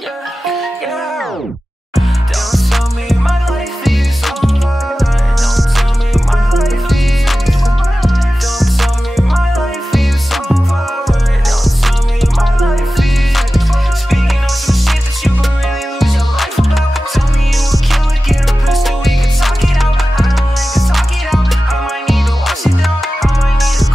Yeah.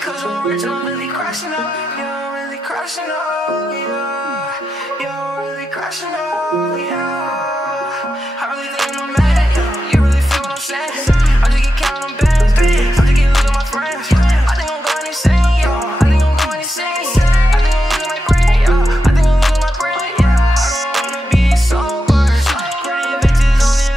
Cause I'm rich, I'm really crashing out, yeah, really crashing up, yeah, yeah, really crashing up, yeah. I really think I'm mad, yeah. You really feel what I'm saying? I just get counting back.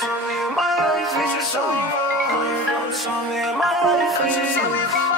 show me my life is just over. Don't show me my life is just over.